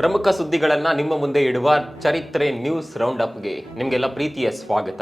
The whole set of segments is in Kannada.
ಪ್ರಮುಖ ಸುದ್ದಿಗಳನ್ನ ನಿಮ್ಮ ಮುಂದೆ ಇಡುವ ಚರಿತ್ರೆ ನ್ಯೂಸ್ ರೌಂಡ್ ಅಪ್ಗೆ ನಿಮಗೆಲ್ಲ ಪ್ರೀತಿಯ ಸ್ವಾಗತ.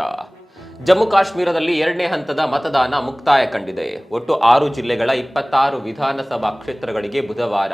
ಜಮ್ಮು ಕಾಶ್ಮೀರದಲ್ಲಿ ಎರಡನೇ ಹಂತದ ಮತದಾನ ಮುಕ್ತಾಯ ಕಂಡಿದೆ. ಒಟ್ಟು ಆರು ಜಿಲ್ಲೆಗಳ ಇಪ್ಪತ್ತಾರು ವಿಧಾನಸಭಾ ಕ್ಷೇತ್ರಗಳಿಗೆ ಬುಧವಾರ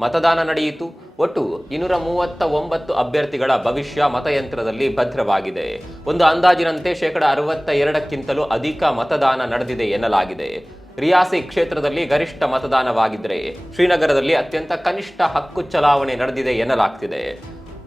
ಮತದಾನ ನಡೆಯಿತು. ಒಟ್ಟು ಇನ್ನೂರ ಮೂವತ್ತ ಒಂಬತ್ತು ಅಭ್ಯರ್ಥಿಗಳ ಭವಿಷ್ಯ ಮತಯಂತ್ರದಲ್ಲಿ ಭದ್ರವಾಗಿದೆ. ಒಂದು ಅಂದಾಜಿನಂತೆ ಶೇಕಡ ಅರವತ್ತ ಎರಡಕ್ಕಿಂತಲೂ ಅಧಿಕ ಮತದಾನ ನಡೆದಿದೆ ಎನ್ನಲಾಗಿದೆ. ರಿಯಾಸಿ ಕ್ಷೇತ್ರದಲ್ಲಿ ಗರಿಷ್ಠ ಮತದಾನವಾಗಿದ್ದರೆ ಶ್ರೀನಗರದಲ್ಲಿ ಅತ್ಯಂತ ಕನಿಷ್ಠ ಹಕ್ಕು ಚಲಾವಣೆ ನಡೆದಿದೆ ಎನ್ನಲಾಗ್ತಿದೆ.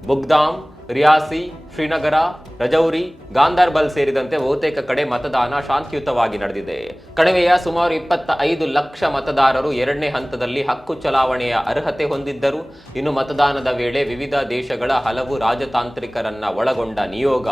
ಬುಗ್ದಾಮ್ ರಿಯಾಸಿ, ಶ್ರೀನಗರ, ರಜೌರಿ ಗಾಂಧರ್ಬಲ್ ಸೇರಿದಂತೆ ಬಹುತೇಕ ಕಡೆ ಮತದಾನ ಶಾಂತಿಯುತವಾಗಿ ನಡೆದಿದೆ. ಕಣಿವೆಯ ಸುಮಾರು ಇಪ್ಪತ್ತ ಐದು ಲಕ್ಷ ಮತದಾರರು ಎರಡನೇ ಹಂತದಲ್ಲಿ ಹಕ್ಕು ಚಲಾವಣೆಯ ಅರ್ಹತೆ ಹೊಂದಿದ್ದರು. ಇನ್ನು ಮತದಾನದ ವೇಳೆ ವಿವಿಧ ದೇಶಗಳ ಹಲವು ರಾಜತಾಂತ್ರಿಕರನ್ನ ಒಳಗೊಂಡ ನಿಯೋಗ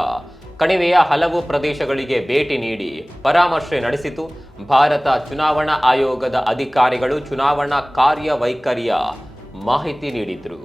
ಕಣಿವೆಯ ಹಲವು ಪ್ರದೇಶಗಳಿಗೆ ಭೇಟಿ ನೀಡಿ ಪರಾಮರ್ಶೆ ನಡೆಸಿತು. ಭಾರತ ಚುನಾವಣಾ ಆಯೋಗದ ಅಧಿಕಾರಿಗಳು ಚುನಾವಣಾ ಕಾರ್ಯವೈಖರಿಯ ಮಾಹಿತಿ ನೀಡಿದ್ರು.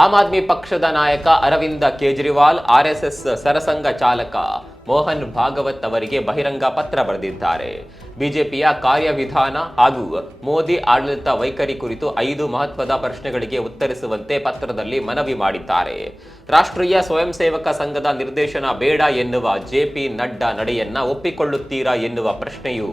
ಆಮ್ ಆದ್ಮಿ ಪಕ್ಷದ ನಾಯಕ ಅರವಿಂದ ಕೇಜ್ರಿವಾಲ್ ಆರ್ಎಸ್ಎಸ್ ಸರಸಂಘ ಚಾಲಕ ಮೋಹನ್ ಭಾಗವತ್ ಅವರಿಗೆ ಬಹಿರಂಗ ಪತ್ರ ಬರೆದಿದ್ದಾರೆ. ಬಿಜೆಪಿಯ ಕಾರ್ಯವಿಧಾನ ಹಾಗೂ ಮೋದಿ ಆಡಳಿತ ವೈಖರಿ ಕುರಿತು ಐದು ಮಹತ್ವದ ಪ್ರಶ್ನೆಗಳಿಗೆ ಉತ್ತರಿಸುವಂತೆ ಪತ್ರದಲ್ಲಿ ಮನವಿ ಮಾಡಿದ್ದಾರೆ. ರಾಷ್ಟ್ರೀಯ ಸ್ವಯಂ ಸೇವಕ ಸಂಘದ ನಿರ್ದೇಶನ ಬೇಡ ಎನ್ನುವ ಜೆಪಿ ನಡ್ಡಾ ನಡೆಯನ್ನ ಒಪ್ಪಿಕೊಳ್ಳುತ್ತೀರಾ ಎನ್ನುವ ಪ್ರಶ್ನೆಯು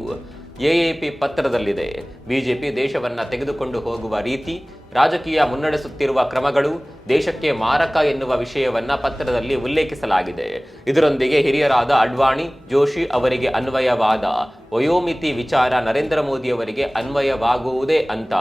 ಎಎಪಿ ಪತ್ರದಲ್ಲಿದೆ. ಬಿಜೆಪಿ ದೇಶವನ್ನ ತೆಗೆದುಕೊಂಡು ಹೋಗುವ ರೀತಿ ರಾಜಕೀಯ ಮುನ್ನಡೆಸುತ್ತಿರುವ ಕ್ರಮಗಳು ದೇಶಕ್ಕೆ ಮಾರಕ ಎನ್ನುವ ವಿಷಯವನ್ನ ಪತ್ರದಲ್ಲಿ ಉಲ್ಲೇಖಿಸಲಾಗಿದೆ. ಇದರೊಂದಿಗೆ ಹಿರಿಯರಾದ ಅಡ್ವಾಣಿ, ಜೋಶಿ ಅವರಿಗೆ ಅನ್ವಯವಾದ ವಯೋಮಿತಿ ವಿಚಾರ ನರೇಂದ್ರ ಮೋದಿ ಅವರಿಗೆ ಅನ್ವಯವಾಗುವುದೇ ಅಂತ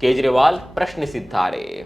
ಕೇಜ್ರಿವಾಲ್ ಪ್ರಶ್ನಿಸಿದ್ದಾರೆ.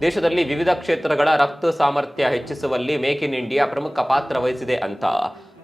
ದೇಶದಲ್ಲಿ ವಿವಿಧ ಕ್ಷೇತ್ರಗಳ ರಫ್ತು ಸಾಮರ್ಥ್ಯ ಹೆಚ್ಚಿಸುವಲ್ಲಿ ಮೇಕ್ ಇನ್ ಇಂಡಿಯಾ ಪ್ರಮುಖ ಪಾತ್ರ ವಹಿಸಿದೆ ಅಂತ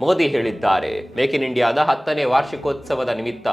ಮೋದಿ ಹೇಳಿದ್ದಾರೆ. ಮೇಕ್ ಇನ್ ಇಂಡಿಯಾದ ಹತ್ತನೇ ವಾರ್ಷಿಕೋತ್ಸವದ ನಿಮಿತ್ತ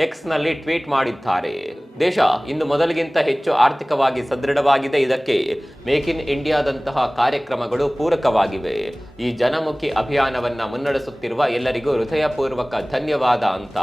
ಎಕ್ಸ್ನಲ್ಲಿ ಟ್ವೀಟ್ ಮಾಡಿದ್ದಾರೆ. ದೇಶ ಇಂದು ಮೊದಲಿಗಿಂತ ಹೆಚ್ಚು ಆರ್ಥಿಕವಾಗಿ ಸದೃಢವಾಗಿದೆ. ಇದಕ್ಕೆ ಮೇಕ್ ಇನ್ ಇಂಡಿಯಾದಂತಹ ಕಾರ್ಯಕ್ರಮಗಳು ಪೂರಕವಾಗಿವೆ. ಈ ಜನಮುಖಿ ಅಭಿಯಾನವನ್ನ ಮುನ್ನಡೆಸುತ್ತಿರುವ ಎಲ್ಲರಿಗೂ ಹೃದಯಪೂರ್ವಕ ಧನ್ಯವಾದ ಅಂತ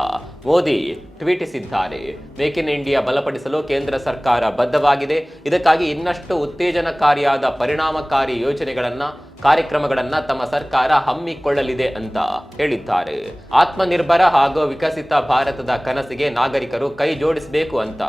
ಮೋದಿ ಟ್ವೀಟಿಸಿದ್ದಾರೆ. ಮೇಕ್ ಇನ್ ಇಂಡಿಯಾ ಬಲಪಡಿಸಲು ಕೇಂದ್ರ ಸರ್ಕಾರ ಬದ್ಧವಾಗಿದೆ. ಇದಕ್ಕಾಗಿ ಇನ್ನಷ್ಟು ಉತ್ತೇಜನಕಾರಿಯಾದ ಪರಿಣಾಮಕಾರಿ ಯೋಜನೆಗಳನ್ನ ಕಾರ್ಯಕ್ರಮಗಳನ್ನ ತಮ್ಮ ಸರ್ಕಾರ ಹಮ್ಮಿಕೊಳ್ಳಲಿದೆ ಅಂತ ಹೇಳಿದ್ದಾರೆ. ಆತ್ಮನಿರ್ಭರ ಹಾಗೂ ವಿಕಸಿತ ಭಾರತದ ಕನಸಿಗೆ ನಾಗರಿಕರು ಕೈ ಜೋಡಿಸಬೇಕು ಅಂತ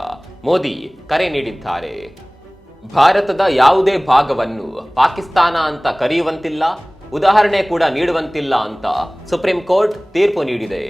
ಮೋದಿ ಕರೆ ನೀಡಿದ್ದಾರೆ. ಭಾರತದ ಯಾವುದೇ ಭಾಗವನ್ನು ಪಾಕಿಸ್ತಾನ ಅಂತ ಕರೆಯುವಂತಿಲ್ಲ, ಉದಾಹರಣೆ ಕೂಡ ನೀಡುವಂತಿಲ್ಲ ಅಂತ ಸುಪ್ರೀಂ ಕೋರ್ಟ್ ತೀರ್ಪು ನೀಡಿದೆ.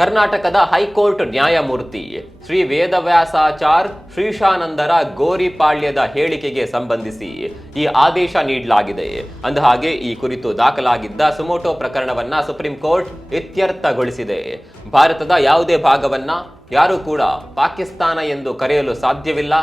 ಕರ್ನಾಟಕದ ಹೈಕೋರ್ಟ್ ನ್ಯಾಯಮೂರ್ತಿ ಶ್ರೀ ವೇದವ್ಯಾಸಾಚಾರ್ ಶ್ರೀಶಾನಂದರ ಗೋರಿಪಾಳ್ಯದ ಹೇಳಿಕೆಗೆ ಸಂಬಂಧಿಸಿ ಈ ಆದೇಶ ನೀಡಲಾಗಿದೆ. ಅಂದಹಾಗೆ, ಈ ಕುರಿತು ದಾಖಲಾಗಿದ್ದ ಸುಮೋಟೋ ಪ್ರಕರಣವನ್ನ ಸುಪ್ರೀಂ ಕೋರ್ಟ್ ಇತ್ಯರ್ಥಗೊಳಿಸಿದೆ. ಭಾರತದ ಯಾವುದೇ ಭಾಗವನ್ನ ಯಾರು ಕೂಡ ಪಾಕಿಸ್ತಾನ ಎಂದು ಕರೆಯಲು ಸಾಧ್ಯವಿಲ್ಲ.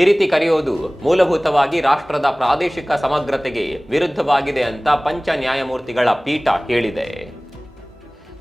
ಈ ರೀತಿ ಕರೆಯೋದು ಮೂಲಭೂತವಾಗಿ ರಾಷ್ಟ್ರದ ಪ್ರಾದೇಶಿಕ ಸಮಗ್ರತೆಗೆ ವಿರುದ್ಧವಾಗಿದೆ ಅಂತ ಪಂಚ ನ್ಯಾಯಮೂರ್ತಿಗಳ ಪೀಠ ಹೇಳಿದೆ.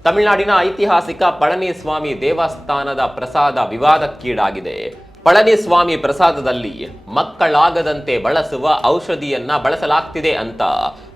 ತಮಿಳುನಾಡಿನ ಐತಿಹಾಸಿಕ ಪಳನಿಸ್ವಾಮಿ ದೇವಸ್ಥಾನದ ಪ್ರಸಾದ ವಿವಾದಕ್ಕೀಡಾಗಿದೆ. ಪಳನಿಸ್ವಾಮಿ ಪ್ರಸಾದದಲ್ಲಿ ಮಕ್ಕಳಾಗದಂತೆ ಬಳಸುವ ಔಷಧಿಯನ್ನ ಬಳಸಲಾಗ್ತಿದೆ ಅಂತ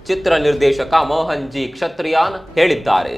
ಚಿತ್ರ ನಿರ್ದೇಶಕ ಮೋಹನ್ ಜಿ ಕ್ಷತ್ರಿಯಾನ್ ಹೇಳಿದ್ದಾರೆ.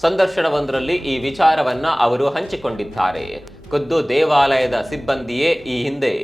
ಸಂದರ್ಶನವೊಂದರಲ್ಲಿ ಈ ವಿಚಾರವನ್ನ ಅವರು ಹಂಚಿಕೊಂಡಿದ್ದಾರೆ. ಖುದ್ದು ದೇವಾಲಯದ ಸಿಬ್ಬಂದಿಯೇ ಈ ಹಿಂದೆ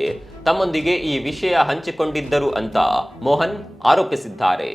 ತಮ್ಮೊಂದಿಗೆ ಈ ವಿಷಯ ಹಂಚಿಕೊಂಡಿದ್ದರು ಅಂತ ಮೋಹನ್ ಆರೋಪಿಸಿದ್ದಾರೆ.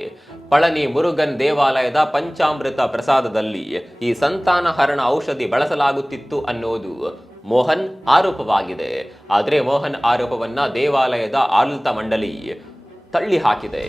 ಪಳನಿ ಮುರುಗನ್ ದೇವಾಲಯದ ಪಂಚಾಮೃತ ಪ್ರಸಾದದಲ್ಲಿ ಈ ಸಂತಾನಹರಣ ಔಷಧಿ ಬಳಸಲಾಗುತ್ತಿತ್ತು ಅನ್ನೋದು ಮೋಹನ್ ಆರೋಪವಾಗಿದೆ. ಆದರೆ ಮೋಹನ್ ಆರೋಪವನ್ನ ದೇವಾಲಯದ ಆಡಳಿತ ಮಂಡಳಿ ತಳ್ಳಿ ಹಾಕಿದೆ.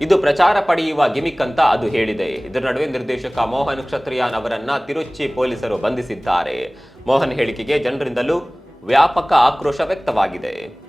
ಇದು ಪ್ರಚಾರ ಪಡೆಯುವ ಗಿಮಿಕ್ ಅಂತ ಅದು ಹೇಳಿದೆ. ಇದರ ನಡುವೆ ನಿರ್ದೇಶಕ ಮೋಹನ್ ಕ್ಷತ್ರಿಯಾನ್ ಅವರನ್ನ ತಿರುಚಿ ಪೊಲೀಸರು ಬಂಧಿಸಿದ್ದಾರೆ. ಮೋಹನ್ ಹೇಳಿಕೆಗೆ ಜನರಿಂದಲೂ ವ್ಯಾಪಕ ಆಕ್ರೋಶ ವ್ಯಕ್ತವಾಗಿದೆ.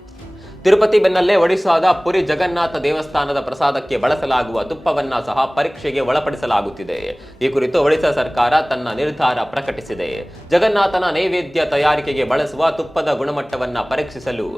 ತಿರುಪತಿ ಬೆನ್ನಲ್ಲೇ ಒಡಿಶಾದ ಪುರಿ ಜಗನ್ನಾಥ ದೇವಸ್ಥಾನದ ಪ್ರಸಾದಕ್ಕೆ ಬಳಸಲಾಗುವ ತುಪ್ಪವನ್ನ ಸಹ ಪರೀಕ್ಷೆಗೆ ಒಳಪಡಿಸಲಾಗುತ್ತಿದೆ. ಈ ಕುರಿತು ಒಡಿಶಾ ಸರ್ಕಾರ ತನ್ನ ನಿರ್ಧಾರ ಪ್ರಕಟಿಸಿದೆ. ಜಗನ್ನಾಥನ ನೈವೇದ್ಯ ತಯಾರಿಕೆಗೆ ಬಳಸುವ ತುಪ್ಪದ ಗುಣಮಟ್ಟವನ್ನ ಪರೀಕ್ಷಿಸಲು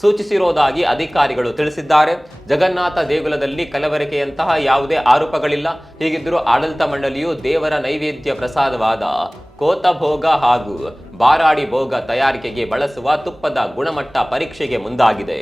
ಸೂಚಿಸಿರುವುದಾಗಿ ಅಧಿಕಾರಿಗಳು ತಿಳಿಸಿದ್ದಾರೆ. ಜಗನ್ನಾಥ ದೇಗುಲದಲ್ಲಿ ಕಲಬೆರಕೆಯಂತಹ ಯಾವುದೇ ಆರೋಪಗಳಿಲ್ಲ. ಹೀಗಿದ್ದರೂ ಆಡಳಿತ ಮಂಡಳಿಯು ದೇವರ ನೈವೇದ್ಯ ಪ್ರಸಾದವಾದ ಕೋತಭೋಗ ಹಾಗೂ ಬಾರಾಡಿ ಭೋಗ ತಯಾರಿಕೆಗೆ ಬಳಸುವ ತುಪ್ಪದ ಗುಣಮಟ್ಟ ಪರೀಕ್ಷೆಗೆ ಮುಂದಾಗಿದೆ.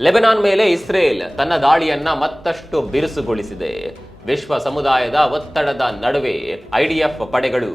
ಲೆಬನಾನ್ ಮೇಲೆ ಇಸ್ರೇಲ್ ತನ್ನ ದಾಳಿಯನ್ನ ಮತ್ತಷ್ಟು ಬಿರುಸುಗೊಳಿಸಿದೆ. ವಿಶ್ವ ಸಮುದಾಯದ ಒತ್ತಡದ ನಡುವೆ ಐಡಿಎಫ್ ಪಡೆಗಳು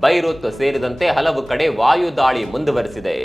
ಬೈರುತ್ ಸೇರಿದಂತೆ ಹಲವು ಕಡೆ ವಾಯು ದಾಳಿ ಮುಂದುವರೆಸಿದೆ.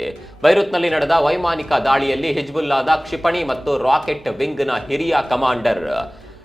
ಬೈರುತ್ನಲ್ಲಿ ನಡೆದ ವೈಮಾನಿಕ ದಾಳಿಯಲ್ಲಿ ಹಿಜ್ಬುಲ್ಲಾದ ಕ್ಷಿಪಣಿ ಮತ್ತು ರಾಕೆಟ್ ವಿಂಗ್ನ ಹಿರಿಯ ಕಮಾಂಡರ್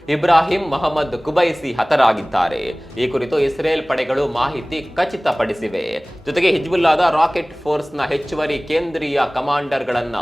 ಇಬ್ರಾಹಿಂ ಮೊಹಮ್ಮದ್ ಕುಬೈಸಿ ಹತರಾಗಿದ್ದಾರೆ. ಈ ಕುರಿತು ಇಸ್ರೇಲ್ ಪಡೆಗಳು ಮಾಹಿತಿ ಖಚಿತಪಡಿಸಿವೆ. ಜೊತೆಗೆ ಹಿಜ್ಬುಲ್ಲಾದ ರಾಕೆಟ್ ಫೋರ್ಸ್ನ ಹೆಚ್ಚುವರಿ ಕೇಂದ್ರೀಯ ಕಮಾಂಡರ್ಗಳನ್ನ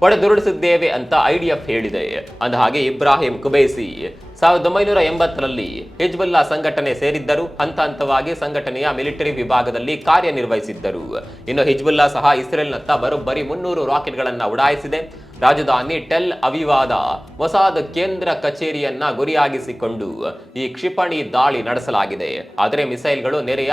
ಹೊಡೆದುರುಳಿಸಿದ್ದೇವೆ ಅಂತ ಐಡಿಎಫ್ ಹೇಳಿದೆ. ಅಂದಹಾಗೆ ಇಬ್ರಾಹಿಂ ಕುಬೈಸಿ ಸಾವಿರದ ಒಂಬೈನೂರ ಎಂಬತ್ತರಲ್ಲಿ ಹಿಜ್ಬುಲ್ಲಾ ಸಂಘಟನೆ ಸೇರಿದ್ದರು. ಹಂತ ಹಂತವಾಗಿ ಸಂಘಟನೆಯ ಮಿಲಿಟರಿ ವಿಭಾಗದಲ್ಲಿ ಕಾರ್ಯನಿರ್ವಹಿಸಿದ್ದರು. ಇನ್ನು ಹಿಜ್ಬುಲ್ಲಾ ಸಹ ಇಸ್ರೇಲ್ನತ್ತ ಬರೋಬ್ಬರಿ ಮುನ್ನೂರು ರಾಕೆಟ್ಗಳನ್ನು ಉಡಾಯಿಸಿದೆ. ರಾಜಧಾನಿ ಟೆಲ್ ಅವಿವಾದ ಮೊಸಾದ್ ಕೇಂದ್ರ ಕಚೇರಿಯನ್ನ ಗುರಿಯಾಗಿಸಿಕೊಂಡು ಈ ಕ್ಷಿಪಣಿ ದಾಳಿ ನಡೆಸಲಾಗಿದೆ. ಆದರೆ ಮಿಸೈಲ್ಗಳು ನೆರೆಯ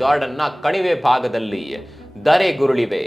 ಜಾರ್ಡನ್ನ ಕಣಿವೆ ಭಾಗದಲ್ಲಿ ಧರೆಗುರುಳಿವೆ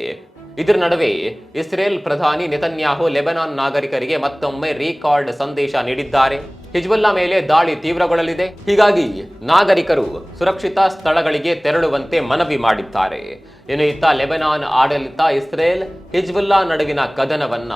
ಇದರ ನಡುವೆ ಇಸ್ರೇಲ್ ಪ್ರಧಾನಿ ನೆತನ್ಯಾಹು ಲೆಬನಾನ್ ನಾಗರಿಕರಿಗೆ ಮತ್ತೊಮ್ಮೆ ರೀಕಾರ್ಡ್ ಸಂದೇಶ ನೀಡಿದ್ದಾರೆ. ಹಿಜ್ಬುಲ್ಲಾ ಮೇಲೆ ದಾಳಿ ತೀವ್ರಗೊಳ್ಳಲಿದೆ. ಹೀಗಾಗಿ ನಾಗರಿಕರು ಸುರಕ್ಷಿತ ಸ್ಥಳಗಳಿಗೆ ತೆರಳುವಂತೆ ಮನವಿ ಮಾಡಿದ್ದಾರೆ. ಇನ್ನು ಇತ್ತ ಲೆಬನಾನ್ ಆಡಳಿತ ಇಸ್ರೇಲ್ ಹಿಜ್ಬುಲ್ಲಾ ನಡುವಿನ ಕದನವನ್ನ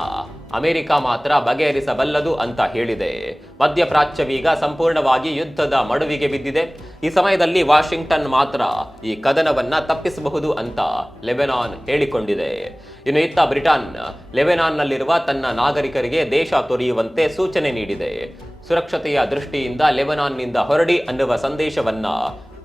ಅಮೆರಿಕ ಮಾತ್ರ ಬಗೆಹರಿಸಬಲ್ಲದು ಅಂತ ಹೇಳಿದೆ. ಮಧ್ಯಪ್ರಾಚ್ಯವೀಗ ಸಂಪೂರ್ಣವಾಗಿ ಯುದ್ಧದ ಮಡುವಿಗೆ ಬಿದ್ದಿದೆ. ಈ ಸಮಯದಲ್ಲಿ ವಾಷಿಂಗ್ಟನ್ ಮಾತ್ರ ಈ ಕದನವನ್ನ ತಪ್ಪಿಸಬಹುದು ಅಂತ ಲೆಬೆನಾನ್ ಹೇಳಿಕೊಂಡಿದೆ. ಇನ್ನು ಇತ್ತ ಬ್ರಿಟನ್, ಲೆಬನಾನ್ನಲ್ಲಿರುವ ತನ್ನ ನಾಗರಿಕರಿಗೆ ದೇಶ ತೊರೆಯುವಂತೆ ಸೂಚನೆ ನೀಡಿದೆ. ಸುರಕ್ಷತೆಯ ದೃಷ್ಟಿಯಿಂದ ಲೆಬನಾನ್ನಿಂದ ಹೊರಡಿ ಅನ್ನುವ ಸಂದೇಶವನ್ನ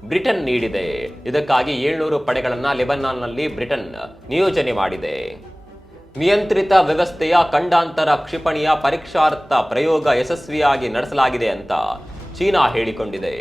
ಬ್ರಿಟನ್ ನೀಡಿದೆ. ಇದಕ್ಕಾಗಿ ಏಳ್ನೂರು ಪಡೆಗಳನ್ನ ಲೆಬನಾನ್ನಲ್ಲಿ ಬ್ರಿಟನ್ ನಿಯೋಜನೆ ಮಾಡಿದೆ. ನಿಯಂತ್ರಿತ ವ್ಯವಸ್ಥೆಯ ಖಂಡಾಂತರ ಕ್ಷಿಪಣಿಯ ಪರೀಕ್ಷಾರ್ಥ ಪ್ರಯೋಗ ಯಶಸ್ವಿಯಾಗಿ ನಡೆಸಲಾಗಿದೆ ಅಂತ ಚೀನಾ ಹೇಳಿಕೊಂಡಿದೆ.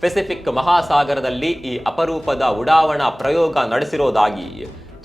ಪೆಸಿಫಿಕ್ ಮಹಾಸಾಗರದಲ್ಲಿ ಈ ಅಪರೂಪದ ಉಡಾವಣಾ ಪ್ರಯೋಗ ನಡೆಸಿರೋದಾಗಿ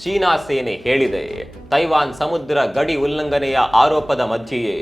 ಚೀನಾ ಸೇನೆ ಹೇಳಿದೆ. ತೈವಾನ್ ಸಮುದ್ರ ಗಡಿ ಉಲ್ಲಂಘನೆಯ ಆರೋಪದ ಮಧ್ಯೆಯೇ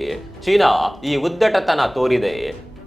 ಚೀನಾ ಈ ಉದ್ದಟತನ ತೋರಿದೆ.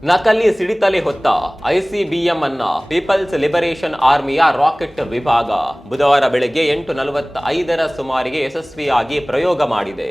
ನಕಲಿ ಸಿಡಿತಲೆ ಹೊತ್ತ ಐಸಿಬಿಎಂ ಅನ್ನ ಪೀಪಲ್ಸ್ ಲಿಬರೇಷನ್ ಆರ್ಮಿಯ ರಾಕೆಟ್ ವಿಭಾಗ ಬುಧವಾರ ಬೆಳಗ್ಗೆ ಎಂಟು ನಲವತ್ತ ಐದರ ಸುಮಾರಿಗೆ ಯಶಸ್ವಿಯಾಗಿ ಪ್ರಯೋಗ ಮಾಡಿದೆ.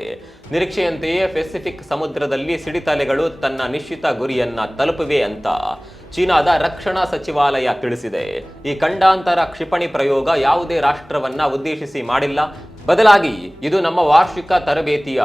ನಿರೀಕ್ಷೆಯಂತೆಯೇ ಪೆಸಿಫಿಕ್ ಸಮುದ್ರದಲ್ಲಿ ಸಿಡಿತಲೆಗಳು ತನ್ನ ನಿಶ್ಚಿತ ಗುರಿಯನ್ನ ತಲುಪಿವೆ ಅಂತ ಚೀನಾದ ರಕ್ಷಣಾ ಸಚಿವಾಲಯ ತಿಳಿಸಿದೆ. ಈ ಖಂಡಾಂತರ ಕ್ಷಿಪಣಿ ಪ್ರಯೋಗ ಯಾವುದೇ ರಾಷ್ಟ್ರವನ್ನ ಉದ್ದೇಶಿಸಿ ಮಾಡಿಲ್ಲ. ಬದಲಾಗಿ ಇದು ನಮ್ಮ ವಾರ್ಷಿಕ ತರಬೇತಿಯ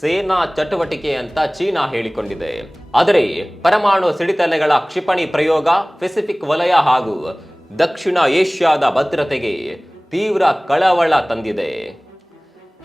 ಸೇನಾ ಚಟುವಟಿಕೆ ಅಂತ ಚೀನಾ ಹೇಳಿಕೊಂಡಿದೆ. ಆದರೆ ಪರಮಾಣು ಸಿಡಿತಲೆಗಳ ಕ್ಷಿಪಣಿ ಪ್ರಯೋಗ, ಪೆಸಿಫಿಕ್ ವಲಯ ಹಾಗೂ ದಕ್ಷಿಣ ಏಷ್ಯಾದ ಭದ್ರತೆಗೆ ತೀವ್ರ ಕಳವಳ ತಂದಿದೆ.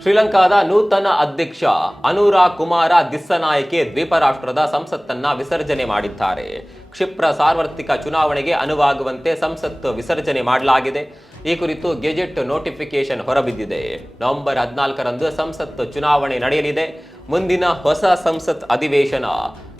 ಶ್ರೀಲಂಕಾದ ನೂತನ ಅಧ್ಯಕ್ಷ ಅನುರಾ ಕುಮಾರ ದಿಸ್ಸನಾಯಕೆ ದ್ವೀಪ ರಾಷ್ಟ್ರದ ಸಂಸತ್ತನ್ನ ವಿಸರ್ಜನೆ ಮಾಡಿದ್ದಾರೆ. ಕ್ಷಿಪ್ರ ಸಾರ್ವತ್ರಿಕ ಚುನಾವಣೆಗೆ ಅನುವಾಗುವಂತೆ ಸಂಸತ್ತು ವಿಸರ್ಜನೆ ಮಾಡಲಾಗಿದೆ. ಈ ಕುರಿತು ಗೆಜೆಟ್ ನೋಟಿಫಿಕೇಶನ್ ಹೊರಬಿದ್ದಿದೆ. ನವೆಂಬರ್ ಹದಿನಾಲ್ಕರಂದು ಸಂಸತ್ ಚುನಾವಣೆ ನಡೆಯಲಿದೆ. ಮುಂದಿನ ಹೊಸ ಸಂಸತ್ ಅಧಿವೇಶನ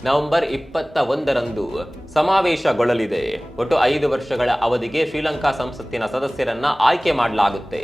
ನವೆಂಬರ್ ಇಪ್ಪತ್ತ ಒಂದರಂದು ಸಮಾವೇಶಗೊಳ್ಳಲಿದೆ. ಒಟ್ಟು ಐದು ವರ್ಷಗಳ ಅವಧಿಗೆ ಶ್ರೀಲಂಕಾ ಸಂಸತ್ತಿನ ಸದಸ್ಯರನ್ನ ಆಯ್ಕೆ ಮಾಡಲಾಗುತ್ತೆ.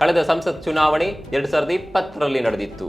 ಕಳೆದ ಸಂಸತ್ ಚುನಾವಣೆ ಎರಡ್ ಸಾವಿರದ ಇಪ್ಪತ್ತರಲ್ಲಿ ನಡೆದಿತ್ತು.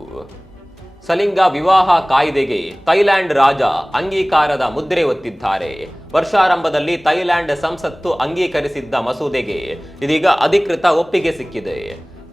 ಸಲಿಂಗ ವಿವಾಹ ಕಾಯ್ದೆಗೆ ಥೈಲ್ಯಾಂಡ್ ರಾಜ ಅಂಗೀಕಾರದ ಮುದ್ರೆ ಒತ್ತಿದ್ದಾರೆ. ವರ್ಷಾರಂಭದಲ್ಲಿ ಥೈಲ್ಯಾಂಡ್ ಸಂಸತ್ತು ಅಂಗೀಕರಿಸಿದ್ದ ಮಸೂದೆಗೆ ಇದೀಗ ಅಧಿಕೃತ ಒಪ್ಪಿಗೆ ಸಿಕ್ಕಿದೆ.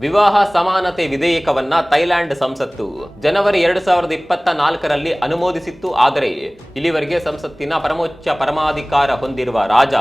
ವಿವಾಹ ಸಮಾನತೆ ವಿಧೇಯಕವನ್ನ ಥೈಲ್ಯಾಂಡ್ ಸಂಸತ್ತು ಜನವರಿ ಎರಡು ಸಾವಿರದ ಇಪ್ಪತ್ತ ನಾಲ್ಕರಲ್ಲಿ ಅನುಮೋದಿಸಿತ್ತು. ಆದರೆ ಇಲ್ಲಿವರೆಗೆ ಸಂಸತ್ತಿನ ಪರಮೋಚ್ಚ ಪರಮಾಧಿಕಾರ ಹೊಂದಿರುವ ರಾಜ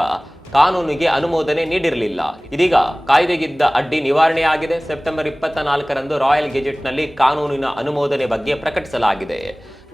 ಕಾನೂನಿಗೆ ಅನುಮೋದನೆ ನೀಡಿರಲಿಲ್ಲ. ಇದೀಗ ಕಾಯ್ದೆಗಿದ್ದ ಅಡ್ಡಿ ನಿವಾರಣೆಯಾಗಿದೆ. ಸೆಪ್ಟೆಂಬರ್ ಇಪ್ಪತ್ತ ನಾಲ್ಕರಂದು ರಾಯಲ್ ಗೆಜೆಟ್ನಲ್ಲಿ ಕಾನೂನಿನ ಅನುಮೋದನೆ ಬಗ್ಗೆ ಪ್ರಕಟಿಸಲಾಗಿದೆ.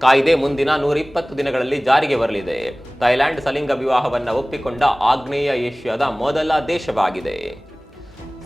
ಕಾಯ್ದೆ ಮುಂದಿನ ನೂರ ಇಪ್ಪತ್ತು ದಿನಗಳಲ್ಲಿ ಜಾರಿಗೆ ಬರಲಿದೆ. ಥೈಲ್ಯಾಂಡ್ ಸಲಿಂಗ ವಿವಾಹವನ್ನು ಒಪ್ಪಿಕೊಂಡ ಆಗ್ನೇಯ ಏಷ್ಯಾದ ಮೊದಲ ದೇಶವಾಗಿದೆ.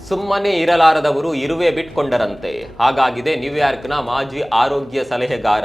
ಸುಮ್ಮನೆ ಇರಲಾರದವರು ಇರುವೆ ಬಿಟ್ಕೊಂಡರಂತೆ. ಹಾಗಾಗಿದೆ ನ್ಯೂಯಾರ್ಕ್ನ ಮಾಜಿ ಆರೋಗ್ಯ ಸಲಹೆಗಾರ,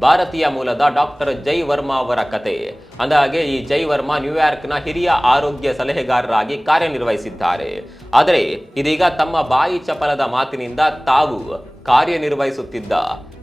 ಭಾರತೀಯ ಮೂಲದ ಡಾಕ್ಟರ್ ಜೈ ವರ್ಮಾ ಅವರ ಕತೆ. ಅಂದಹಾಗೆ, ಈ ಜೈ ವರ್ಮಾ ನ್ಯೂಯಾರ್ಕ್ನ ಹಿರಿಯ ಆರೋಗ್ಯ ಸಲಹೆಗಾರರಾಗಿ ಕಾರ್ಯನಿರ್ವಹಿಸಿದ್ದಾರೆ. ಆದರೆ, ಇದೀಗ ತಮ್ಮ ಬಾಯಿ ಚಪಲದ ಮಾತಿನಿಂದ ತಾವು ಕಾರ್ಯನಿರ್ವಹಿಸುತ್ತಿದ್ದ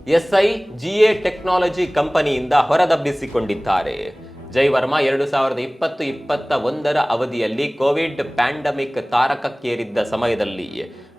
ಎಸ್ಐ, ಜಿಎ ಟೆಕ್ನಾಲಜಿ ಕಂಪನಿಯಿಂದ ಹೊರದಬ್ಬಿಸಿಕೊಂಡಿದ್ದಾರೆ. ಜೈ ವರ್ಮಾ ಎರಡು ಸಾವಿರದ ಇಪ್ಪತ್ತು ಇಪ್ಪತ್ತ ಒಂದರ ಅವಧಿಯಲ್ಲಿ ಕೋವಿಡ್ ಪ್ಯಾಂಡಮಿಕ್ ತಾರಕಕ್ಕೇರಿದ್ದ ಸಮಯದಲ್ಲಿ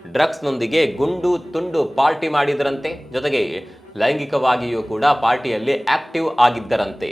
ಡ್ರಗ್ಸ್ನೊಂದಿಗೆ ಗುಂಡು ತುಂಡು ಪಾರ್ಟಿ ಮಾಡಿದರಂತೆ. ಜೊತೆಗೆ ಲೈಂಗಿಕವಾಗಿಯೂ ಕೂಡ ಪಾರ್ಟಿಯಲ್ಲಿ ಆಕ್ಟಿವ್ ಆಗಿದ್ದರಂತೆ.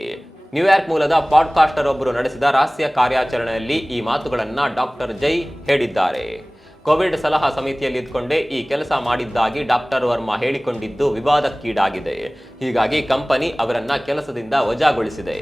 ನ್ಯೂಯಾರ್ಕ್ ಮೂಲದ ಪಾಡ್ಕಾಸ್ಟರ್ ಒಬ್ಬರು ನಡೆಸಿದ ರಹಸ್ಯ ಕಾರ್ಯಾಚರಣೆಯಲ್ಲಿ ಈ ಮಾತುಗಳನ್ನು ಡಾಕ್ಟರ್ ಜೈ ಹೇಳಿದ್ದಾರೆ. ಕೋವಿಡ್ ಸಲಹಾ ಸಮಿತಿಯಲ್ಲಿ ಇದ್ಕೊಂಡೇ ಈ ಕೆಲಸ ಮಾಡಿದ್ದಾಗಿ ಡಾಕ್ಟರ್ ವರ್ಮಾ ಹೇಳಿಕೊಂಡಿದ್ದು ವಿವಾದಕ್ಕೀಡಾಗಿದೆ. ಹೀಗಾಗಿ ಕಂಪನಿ ಅವರನ್ನ ಕೆಲಸದಿಂದ ವಜಾಗೊಳಿಸಿದೆ.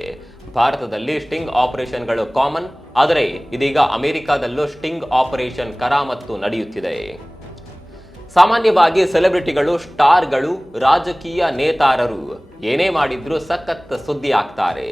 ಭಾರತದಲ್ಲಿ ಸ್ಟಿಂಗ್ ಆಪರೇಷನ್ಗಳು ಕಾಮನ್, ಆದರೆ ಇದೀಗ ಅಮೆರಿಕಾದಲ್ಲೂ ಸ್ಟಿಂಗ್ ಆಪರೇಷನ್ ಕರಾಮತ್ತು ನಡೆಯುತ್ತಿದೆ. ಸಾಮಾನ್ಯವಾಗಿ ಸೆಲೆಬ್ರಿಟಿಗಳು, ಸ್ಟಾರ್ಗಳು, ರಾಜಕೀಯ ನೇತಾರರು ಏನೇ ಮಾಡಿದ್ರು ಸಖತ್ ಸುದ್ದಿ ಆಗ್ತಾರೆ.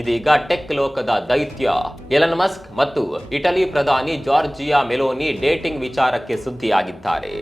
ಇದೀಗ ಟೆಕ್ ಲೋಕದ ದೈತ್ಯ ಎಲನ್ ಮಸ್ಕ್ ಮತ್ತು ಇಟಲಿ ಪ್ರಧಾನಿ ಜಾರ್ಜಿಯಾ ಮೆಲೋನಿ ಡೇಟಿಂಗ್ ವಿಚಾರಕ್ಕೆ ಸುದ್ದಿಯಾಗಿದ್ದಾರೆ.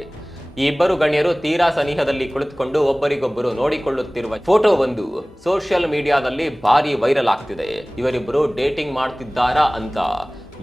ಈ ಇಬ್ಬರು ಗಣ್ಯರು ತೀರಾ ಸನಿಹದಲ್ಲಿ ಕುಳಿತುಕೊಂಡು ಒಬ್ಬರಿಗೊಬ್ಬರು ನೋಡಿಕೊಳ್ಳುತ್ತಿರುವ ಫೋಟೋ ಒಂದು ಸೋಷಿಯಲ್ ಮೀಡಿಯಾದಲ್ಲಿ ಭಾರಿ ವೈರಲ್ ಆಗ್ತಿದೆ. ಇವರಿಬ್ಬರು ಡೇಟಿಂಗ್ ಮಾಡ್ತಿದ್ದಾರಾ ಅಂತ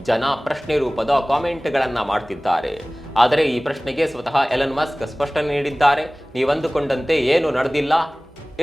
ಜನ ಪ್ರಶ್ನೆ ರೂಪದ ಕಾಮೆಂಟ್ಗಳನ್ನು ಮಾಡ್ತಿದ್ದಾರೆ. ಆದರೆ ಈ ಪ್ರಶ್ನೆಗೆ ಸ್ವತಃ ಎಲನ್ ಮಸ್ಕ್ ಸ್ಪಷ್ಟನೆ ನೀಡಿದ್ದಾರೆ. ನೀವಂದುಕೊಂಡಂತೆ ಏನು ನಡೆದಿಲ್ಲ.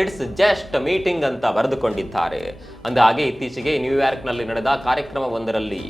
ಇಟ್ಸ್ ಜಸ್ಟ್ ಮೀಟಿಂಗ್ ಅಂತ ಬರೆದುಕೊಂಡಿದ್ದಾರೆ. ಅಂದಹಾಗೆ ಇತ್ತೀಚೆಗೆ ನ್ಯೂಯಾರ್ಕ್ನಲ್ಲಿ ನಡೆದ ಕಾರ್ಯಕ್ರಮವೊಂದರಲ್ಲಿ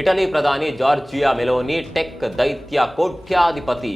ಇಟಲಿ ಪ್ರಧಾನಿ ಜಾರ್ಜಿಯಾ ಮೆಲೋನಿ, ಟೆಕ್ ದೈತ್ಯ ಕೋಟ್ಯಾಧಿಪತಿ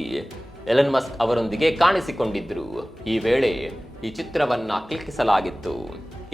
ಎಲನ್ ಮಸ್ಕ್ ಅವರೊಂದಿಗೆ ಕಾಣಿಸಿಕೊಂಡಿದ್ದರು. ಈ ವೇಳೆ ಈ ಚಿತ್ರವನ್ನು ಕ್ಲಿಕ್ಕಿಸಲಾಗಿತ್ತು.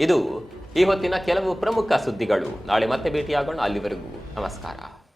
ಇದು ಈ ಹೊತ್ತಿನ ಕೆಲವು ಪ್ರಮುಖ ಸುದ್ದಿಗಳು. ನಾಳೆ ಮತ್ತೆ ಭೇಟಿಯಾಗೋಣ. ಅಲ್ಲಿವರೆಗೂ ನಮಸ್ಕಾರ.